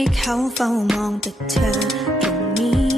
ที่เขาเฝ้ามองแต่เธอตรงนี้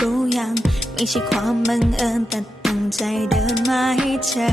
รู้ยังไม่ใช่ความบังเอิญแต่ตั้งใจเดินมาให้เจอ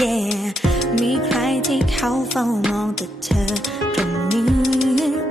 yeah มีใครที่เขาเฝ้ามองแต่เธอตรงนี้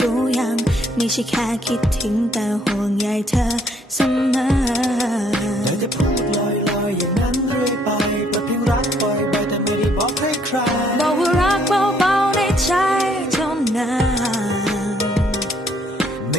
รู้ยังไม่ใช่แค่คิดถึงแต่ห่วงใยเธอเสมอแต่จะพูดลอยๆอย่างนั้นเรื่อยไป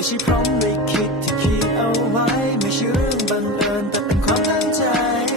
ใช่พร้อมเลยคิดที่คิดเอาไว้ ไม่ใช่เรื่องบังเอิญแต่เป็นความตั้งใจ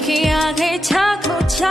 แค่อยากให้เธอเข้าใจ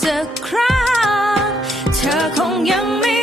สักครั้ง เธอคงยังไม่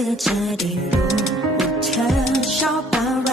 พื่อจะได้รู้ว่าเธอชอบอะไร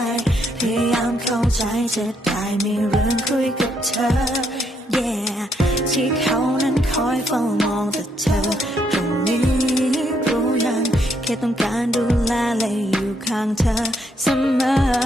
พยายามเข้าใจจะได้มีเรื่องคุยกับเธอ yeah ที่เขานั้นคอยเฝ้ามองแต่เธอตรงนี้รู้ยังแค่ต้องการดูแลและอยู่ข้างเธอเสมอ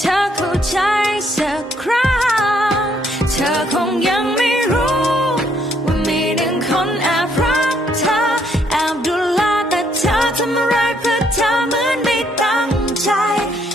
เธอเข้าใจสักครั้ง เธอคงยังไม่รู้ ว่ามีหนึ่งคนแอบรักเธอ แอบดูแลแต่เธอทำอะไรเพื่อเธอเหมือนไม่ตั้งใจ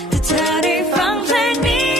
แต่เธอได้ฟังเพลงนี้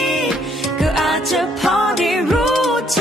ก็อาจจะพอได้รู้ใจ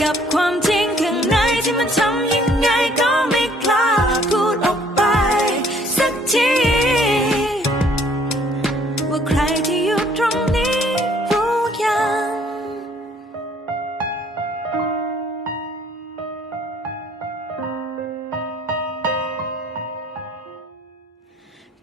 กับความจริงข้างในที่มันทำยัง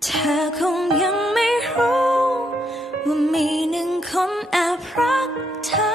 เธอคงยังไม่รู้ ว่ามีหนึ่งคนแอบรักเธอ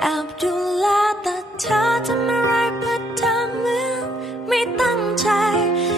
แอบดูแลแต่เธอทำอะไรเพื่อเธอเหมือนไม่ตั้งใจ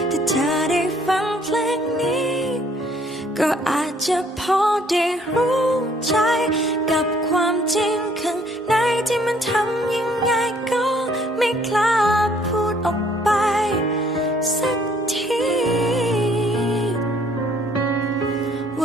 แต่เธอได้ฟังเพลงนี้ ก็อาจจะพอได้รู้ใจ กับความจริงข้างในที่มันทำยัง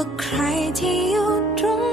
ว่าใครที่อยู่ตรง